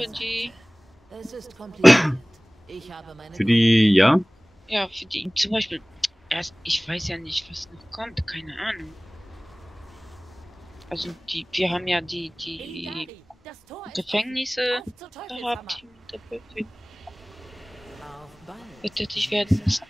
Für die, Es ist kompliziert. Ich habe meine Für die, ja? ja, für die, zum Beispiel, erst, ich weiß ja nicht, was noch kommt, keine Ahnung. Also, die, wir haben ja die, die Gefängnisse gehabt, die mit der wird tätig werden müssen.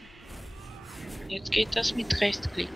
Jetzt geht das mit Rechtsklick.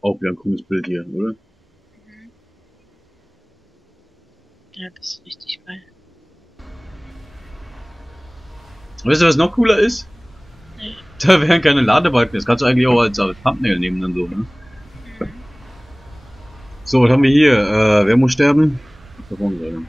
Auch wieder ein cooles Bild hier, oder? Ja, das ist richtig geil. Weißt du, was noch cooler ist? Nee. Da wären keine Ladebalken. Das kannst du eigentlich auch als als Thumbnail nehmen dann so, ne? So, was haben wir hier? Äh, wer muss sterben? Da vorne einer.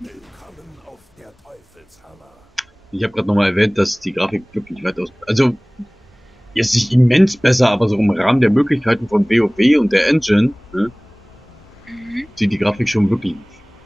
Willkommen auf der Teufelshammer. Ich habe gerade nochmal erwähnt, dass die Grafik wirklich weitaus... Also, jetzt nicht immens besser, aber so im Rahmen der Möglichkeiten von WoW und der Engine, ne, Mhm. sieht die Grafik schon wirklich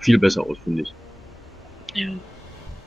viel besser aus, finde ich. Ja.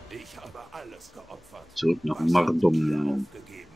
Ich habe alles geopfert. Zurück nach Mardom. aufgegeben?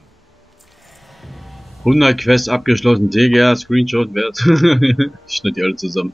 100 Quests abgeschlossen, TGA, Screenshot wert. ich schneide die alle zusammen.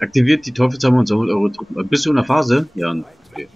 Aktiviert die Teufelshammer und sammelt eure Truppen. Äh, Bist du in der Phase? Ja, Weit okay.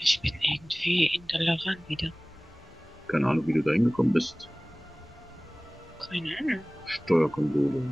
Ich bin irgendwie in der Laran wieder. Keine Ahnung, wie du da hingekommen bist. Keine Ahnung. Steuerkonsole.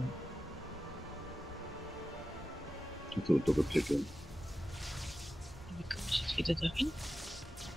So, Doppelklicke. Wie komme ich jetzt wieder dahin?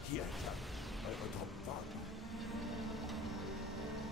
Hier entlang. Eure Truppen warten.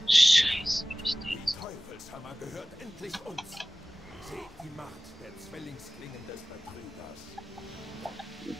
Scheiße, Die das? Teufelshammer gehört endlich uns. Seht die Macht der Zwillingsklingen des Betrügers.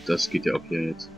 Das geht ja ab hier jetzt.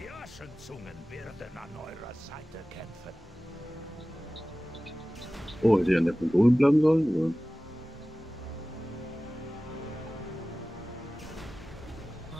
Die Aschenzungen werden an eurer Seite kämpfen. Oh, hätte ich an der Konsole bleiben sollen? Oder?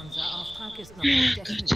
Unser Auftrag ist noch nicht erfüllt.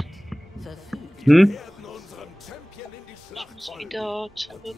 Verfügt. Hm? werden unseren Champion in die Schlacht Ich muss folgen wieder zurück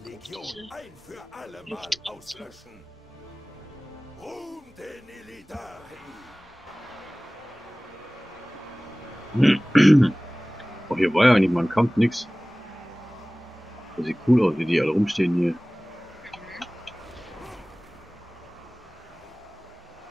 auf diese. Ruhm den Illidari! Oh, hier war ja eigentlich mal ein Kampf, nix. Das sieht cool aus, wie die alle rumstehen hier.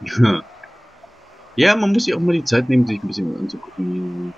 ja, man muss sich auch mal die Zeit nehmen, sich ein bisschen anzugucken.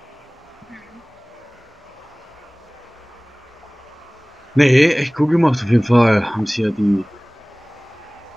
Nee, echt cool gemacht auf jeden Fall. Haben sich ja die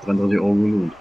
33 Euro gelohnt.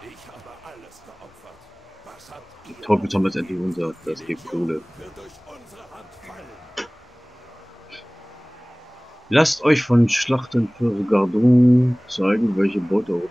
Teufels haben jetzt endlich unser, das gibt Kohle. Lasst euch von Schlachten für Gardon zeigen, welche Beute.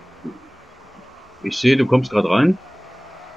Ich sehe, du kommst gerade rein.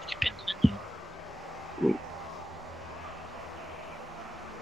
Ich bin dran hier. Gut.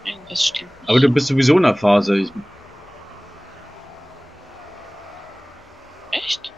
Irgendwas stimmt nicht. Aber du bist sowieso in der Phase. Ich, Echt?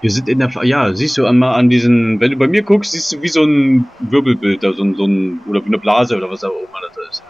wir sind in der Phase. Ja, siehst du einmal an diesen. Wenn du bei mir guckst, siehst du wie so ein Wirbelbild, da so ein, so ein oder wie eine Blase oder was auch immer das ist.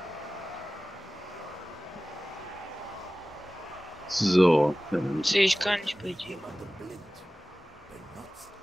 So. Sehe ich gar nicht bei dir. Benutzt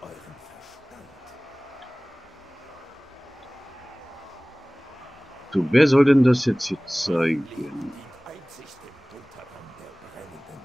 euren So, wer soll denn das jetzt hier zeigen?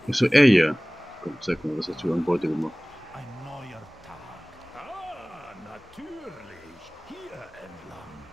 Achso, er hier. Komm, zeig mal, was hast du an Beute gemacht? Ein neuer Tag. Ah, natürlich. Hier entlang.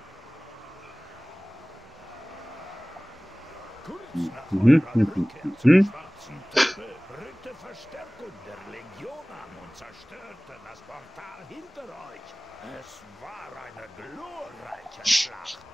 Kurz nach Mhm, eurer mhm, mhm. schwarzen Treppe rückte Verstärkung der Legion an und zerstörte das Portal hinter euch. Es war eine glorreiche Schlacht.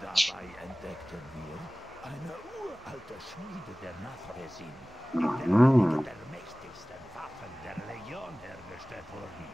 Dabei entdeckten wir eine uralte Schmiede der Nathresin, Aha. einige der mächtigsten Waffen der Legion hergestellt wurden.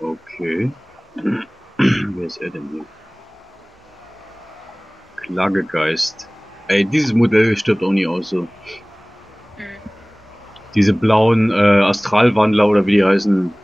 Okay. Wer ist er denn hier? Klagegeist. Ey, dieses Modell stirbt auch nie aus so. Diese blauen äh, Astralwandler oder wie die heißen,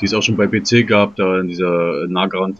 die es auch schon bei PC gab, da in dieser äh, Nagrand.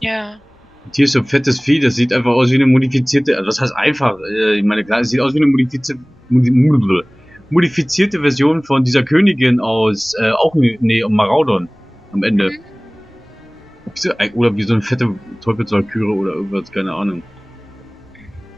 Ja. Und hier ist so ein fettes Vieh, das sieht einfach aus wie eine modifizierte, also was heißt einfach? Äh, ich meine, klar, es sieht aus wie eine modifizierte, modi- modifizierte Version von dieser Königin aus, äh, auch nee, Maraudon am Ende. Mhm. So- Oder wie so eine fette Teufelsvalkyrie oder irgendwas, keine Ahnung.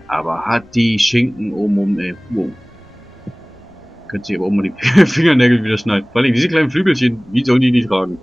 Aber hat die Schinken oben um, ey. Wow. Könnte sich aber auch mal die Fingernägel wieder schneiden. Vor allem diese kleinen Flügelchen, wie sollen die nicht tragen?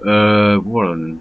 Äh, wo war er denn? Akal Hektar. Glück euch.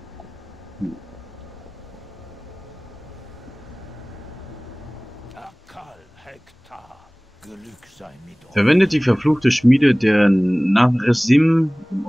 Verwendet die verfluchte Schmiede der Narsim, um,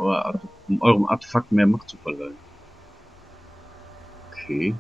um eurem Artefakt mehr Macht zu verleihen. Okay.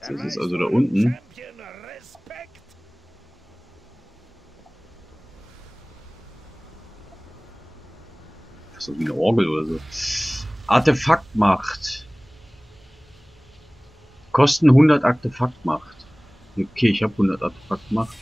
Das ist also da unten. Ist wie eine Orgel oder so. Artefaktmacht. Kosten 100 Artefaktmacht. Okay, ich habe 100 Artefaktmacht.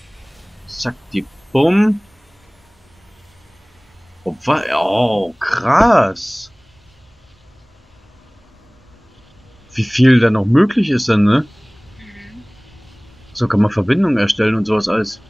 Zack, die Bumm. Oh, wa- oh, krass. Wie viel da noch möglich ist dann, ne? So kann man Verbindungen erstellen und sowas alles.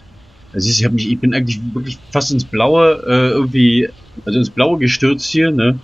Also ich, hab mich, ich bin eigentlich wirklich fast ins Blaue äh, irgendwie, also ins Blaue gestürzt hier, ne?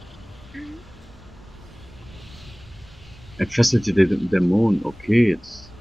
Entfesselte der Dämon, okay, jetzt.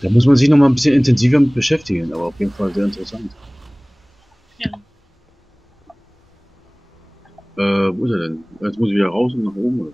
Da muss man sich noch mal ein bisschen intensiver mit beschäftigen, aber auf jeden Fall sehr interessant. Ja. Äh, wo ist er denn? Jetzt muss ich wieder raus und nach oben, oder?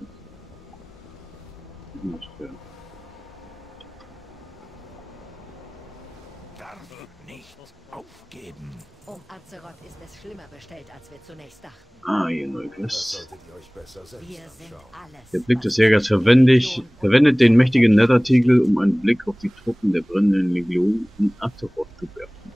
Hm, schwer. Darf nicht aufgeben. Um Azeroth ist es schlimmer bestellt, als wir zunächst dachten. Ah, ihr alles. Der Blick des Jägers verwendet, verwendet den mächtigen Nethertiegel, um einen Blick auf die Truppen der brennenden Legion in Azeroth zu werfen.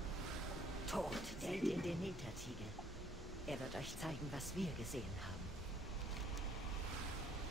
Tod seht in den Nethertiegel. Er wird euch zeigen, was wir gesehen haben.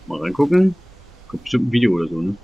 Mal reingucken. Kommt bestimmt ein Video oder so, ne?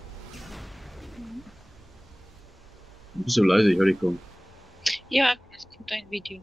Du bist so leise, ich höre dich kommen. Ja, es kommt ein Video.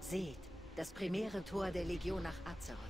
Seht, das primäre Tor der Legion nach Azeroth.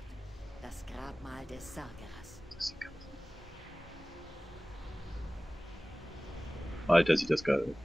Das Grabmal des Sargeras. Alter, sieht das geil aus.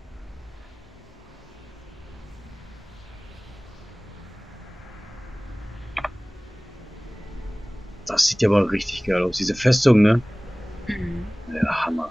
Das sieht ja aber richtig geil aus. Diese Festung, ne? Mhm. Ja, Hammer.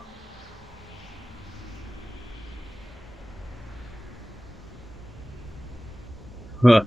Ha.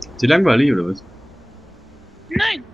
Ist die langweilig oder was? Nein!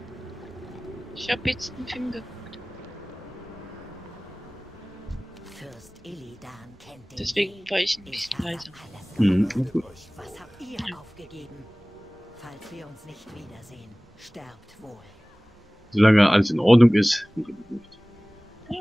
Ich habe jetzt einen Film geguckt. Fürst Illidan kennt den Deswegen Weg. war ich ein bisschen leiser. Mhm. Euch Was habt ihr aufgegeben? Falls wir uns nicht wiedersehen, sterbt wohl. Solange alles in Ordnung ist, nicht. Ja,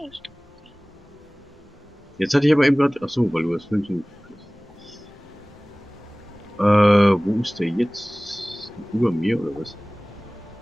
Jetzt hatte ich aber eben gerade. Ach so, weil du das Filmchen. Äh, wo ist der jetzt? Über mir oder was?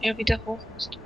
ja wieder hoch musst.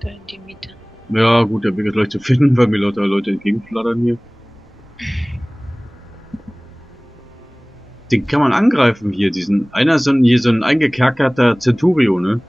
Da in die Mitte. Ja, gut, der Weg ist leicht zu finden, weil mir lauter Leute entgegenflattern hier. Den kann man angreifen hier, diesen. Einer so ein, hier so ein eingekerkerter Centurio, ne?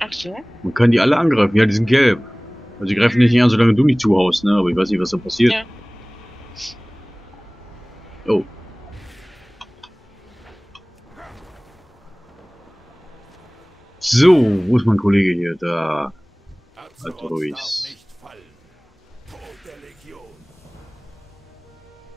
Ach so? Man kann die alle angreifen. Ja, die sind gelb. Also die greifen nicht an, solange du nicht zuhaust, ne? Aber ich weiß nicht, was da passiert. Ja. Oh. So, wo ist mein Kollege hier? Da. Legion.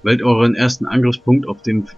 Wählt euren ersten Angriffspunkt auf den...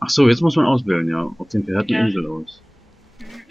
Ach so, jetzt muss man auswählen, ja. Auf den verheerten Ja. Insel aus.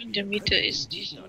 In der Mitte ist dieser.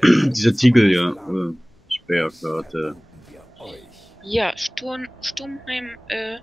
Dieser Tiegel, ja. Oder Speerkarte. wir euch. Ja, Sturm, Sturmheim äh,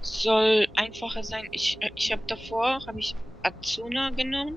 soll einfacher sein. Ich, äh, ich habe davor, habe ich Azuna genommen.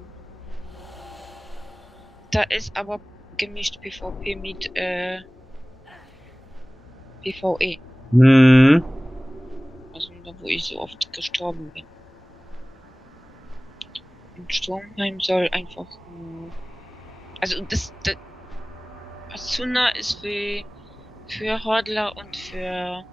Da ist aber gemischt PvP mit äh, PvE. Hm. Also da wo ich so oft gestorben bin. Und Sturmheim soll einfach nur. Also das, das Asuna ist für, für Hordler und für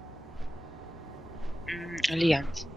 mh, Allianz.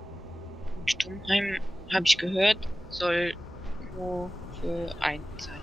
Und Sturmheim habe ich gehört, soll nur für einen sein.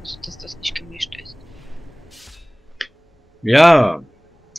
Also dass das nicht gemischt ist. Ja.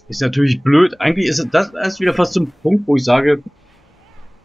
Ist natürlich blöd. Eigentlich ist das erst wieder fast zum Punkt, wo ich sage,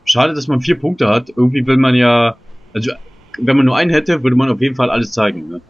schade, dass man vier Punkte hat. Irgendwie will man ja, also wenn man nur einen hätte, würde man auf jeden Fall alles zeigen. Ne?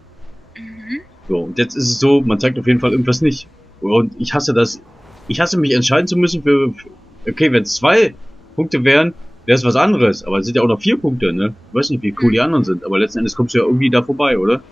So, und jetzt ist es so, man zeigt auf jeden Fall irgendwas nicht. Und ich hasse das. Ich hasse mich entscheiden zu müssen für, für okay, wenn es zwei Punkte wären, wäre es was anderes. Aber es sind ja auch noch vier Punkte, ne? Ich weiß nicht, wie cool die anderen sind, aber letzten Endes kommst du ja irgendwie da vorbei, oder?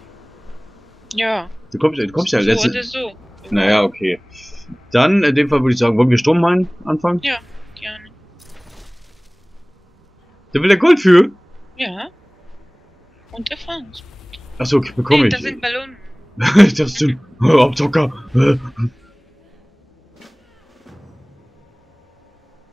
Ja. Du kommst, du kommst ja so letzten oder so. Naja, okay. Dann, in dem Fall würde ich sagen, wollen wir Sturm mal anfangen? Ja, gerne. Da will der Gold für? Ja. Und Erfahrung. Achso, okay, bekomme Nee, ich. das sind Ballonen. das sind äh, Abzocker. Äh.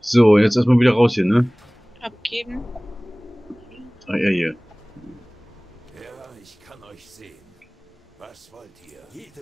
So, jetzt erstmal wieder raus hier, ne? Abgeben. Ah, ja, hier. Ja, ich kann euch sehen. Was wollt ihr? Jede Sekunde zählt.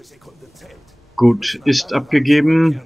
Gut, ist abgegeben.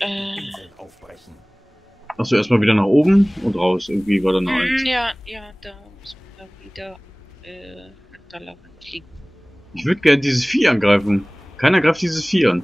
Äh. Achso, erstmal wieder nach oben und raus. Irgendwie war da noch Mm, eins. ja, ja, da muss man da wieder äh, da lang fliegen. Ich würde gerne dieses Vieh angreifen. Keiner greift dieses Vieh an.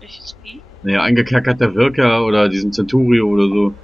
Welches Vieh? Naja, eingekerkerter Wirker oder diesen Centurio oder so.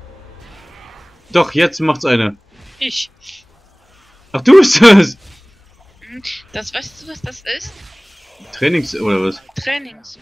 Doch, jetzt macht's eine. Ich. Ach, du bist das! Hm, Das weißt du, was das ist? Trainings- oder was? Trainings.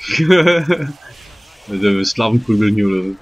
also Slavenprügeln hier oder so.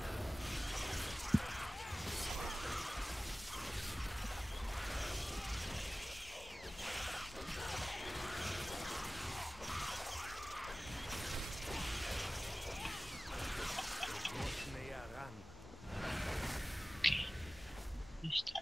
Nicht.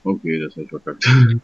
Hab ich verkackt.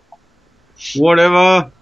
Whatever.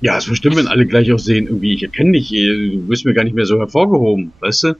Ja, ist bestimmt, wenn alle gleich aussehen. Irgendwie, ich erkenne dich. Du wirst mir gar nicht mehr so hervorgehoben, weißt du?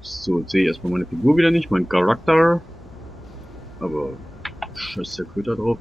So, jetzt sehe ich erstmal meine Figur wieder nicht, mein Charakter. Aber scheiß der Köter drauf.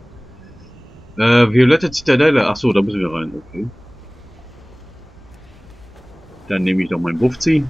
Äh, Violette Zitadelle. Ach so, da müssen wir rein. Okay. Dann nehme ich noch meinen Buffzi.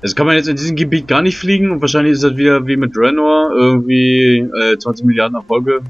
Also kann man jetzt in diesem Gebiet gar nicht fliegen und wahrscheinlich ist das wieder wie mit Draenor irgendwie äh, 20 Milliarden Erfolge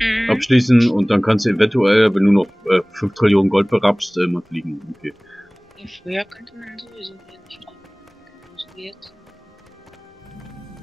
Mm. abschließen und dann kannst du eventuell, wenn du noch äh, 5 Trillionen Gold berappst, äh, mal fliegen. Okay. Ja, früher konnte man sowieso nicht. Genauso wie jetzt.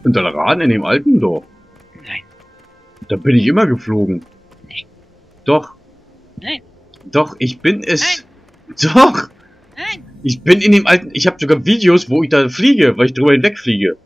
Und Dalaran in dem alten Dorf. Nein. Da bin ich immer geflogen. Nee. Doch. Nein. Doch, ich bin es. Doch. Nein. Ich bin in dem alten. Ich habe sogar Videos, wo ich da fliege, weil ich drüber hinweg fliege.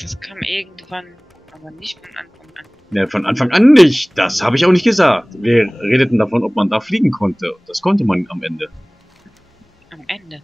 Das kam irgendwann, aber nicht von Anfang an. Ne, von Anfang an nicht. Das habe ich auch nicht gesagt. Wir redeten davon, ob man da fliegen konnte. Das konnte man am Ende. Am Ende.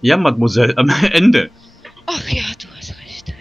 Ja, Mademoiselle, am Ende. Ach ja, du hast recht.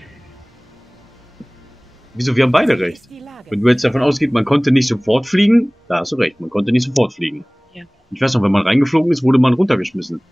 Wieso? Wir haben beide recht. Wenn du jetzt davon ausgehst, man konnte nicht sofort fliegen, da hast du recht, man konnte nicht sofort fliegen. Ja. Ich weiß noch, wenn man reingeflogen ist, wurde man runtergeschmissen.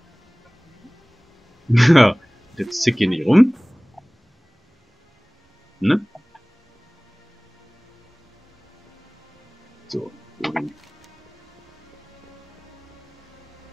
Ja, jetzt zick hier nicht rum. Ne? So.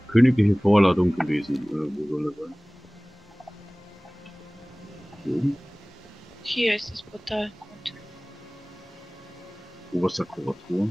Königliche Vorladung gewesen. Äh, wo soll das sein? So. Hier ist das Portal. Und Oberster Kurator.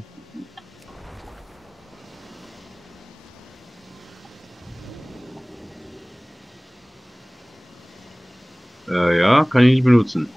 Äh, ja, kann ich nicht benutzen.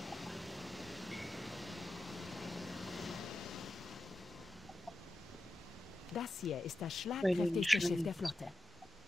Das hier ist das schlagkräftigste Schiff der. Flotte.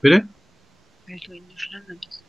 Bitte? weil du in der Schlange bist.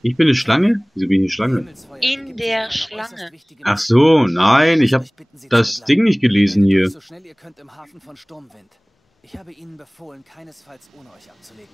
Ich bin eine Schlange? Wieso bin ich eine Schlange? In der Schlange. Ach so, nein, ich habe das Ding nicht gelesen hier. So schnell ihr könnt im Hafen von Sturmwind. Ich habe Ihnen befohlen, keinesfalls ohne euch abzulegen.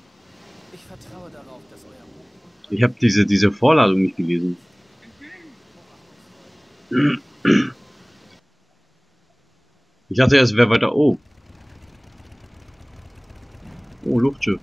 Ich vertraue darauf, dass euer Ich habe diese, diese Vorladung nicht gelesen. Ich dachte erst, wäre weiter. Oh. Oh, Luftschiff.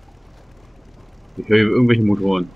Ich höre hier irgendwelche Motoren.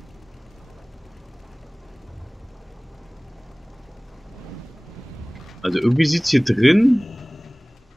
Also irgendwie sieht's hier drin.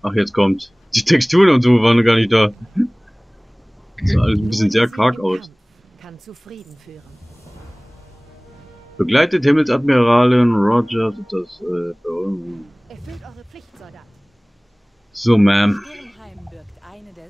Ach, jetzt kommt. Die Texturen und so waren gar nicht da. Sah alles ein bisschen sehr karg aus. Begleitet Himmelsadmiralin Rogers das äh, Erfüllt eure Pflicht, Soldat. So, Ma'am.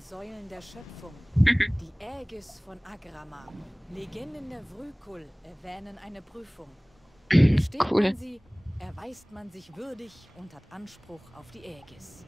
Säulen der Schöpfung. Die Aegis von Agrama. Legenden der Vrykul erwähnen eine Prüfung. Besteht Cool. sie, erweist man sich würdig und hat Anspruch auf die Aegis.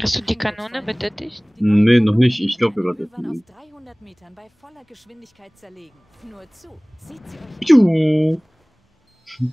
Hast du die Kanone betätigt? Nee, noch nicht. Ich Kanonen glaub, wir werden gerade- auf 300 Metern bei voller Geschwindigkeit zerlegen. Nur zu, sieht sie euch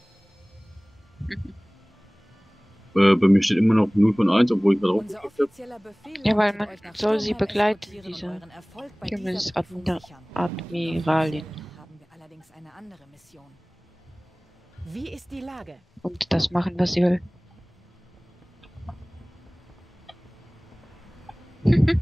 äh, bei mir steht immer noch 0 von 1, obwohl ich mal drauf Ja, weil man soll sie begleiten, diese sichern. Admiralin. Haben wir allerdings eine andere. Wie ist die Lage? Und das machen, was sie will.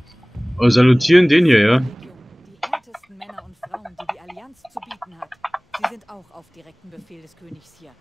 Oh, salutieren den hier, ja? Die ältesten Männer und Frauen, die die Allianz zu bieten hat. Sie sind auch auf direkten Befehl des Königs hier.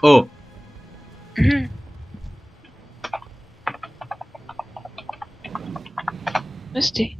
Oh, Misty.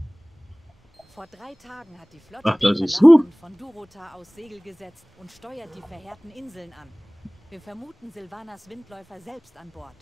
Vor drei Tagen hat die Flotte Ach, das ist- von Durota aus Segel gesetzt und steuert die verheerten Inseln an. Wir vermuten Silvanas Windläufer selbst an Bord.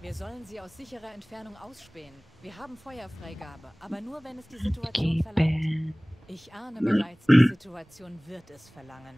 Wir sollen sie aus sicherer Entfernung ausspähen. Wir haben Feuerfreigabe, aber nur wenn es die Situation verlangt. Ich ahne bereits, die Situation wird es verlangen.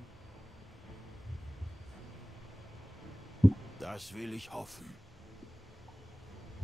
Das will ich hoffen.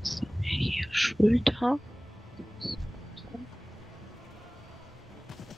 Was haben wir hier? Schulter.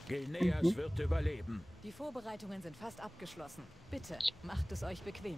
Gilneas wird überleben. Die Vorbereitungen sind fast abgeschlossen. Bitte, macht es euch bequem.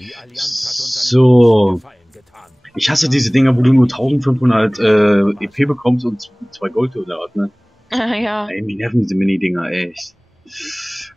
Die Allianz hat uns einen So. großen Gefallen getan. ich hasse diese Dinger, wo du nur 1500 äh, EP bekommst und zwei Gold oder was, ne? Ah, ja. Ey, mich nerven diese Mini-Dinger, echt.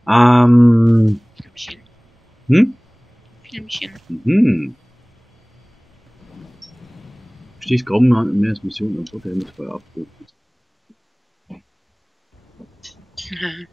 Ähm, Filmchen. hm? Filmchen. Mhm. Stehst kaum mehr als Mission und Hotel mit Feuer abrufen.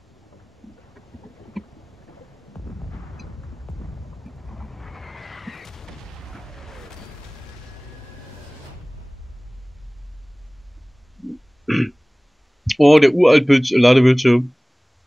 Oh, der uralt Bild Ladebildschirm.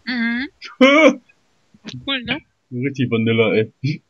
Mhm. Cool, ne? Richtig Vanilla, ey.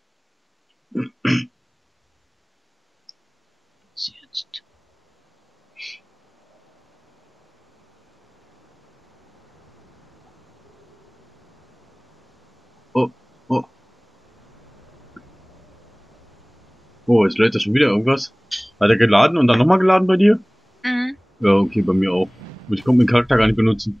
Oh, jetzt lädt er schon wieder irgendwas. Hat er geladen und dann nochmal geladen bei dir? Mhm. Ja, okay, bei mir auch. Ich konnte meinen Charakter gar nicht benutzen.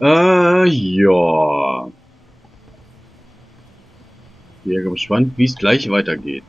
äh, ja. Wäre gespannt, wie es gleich weitergeht.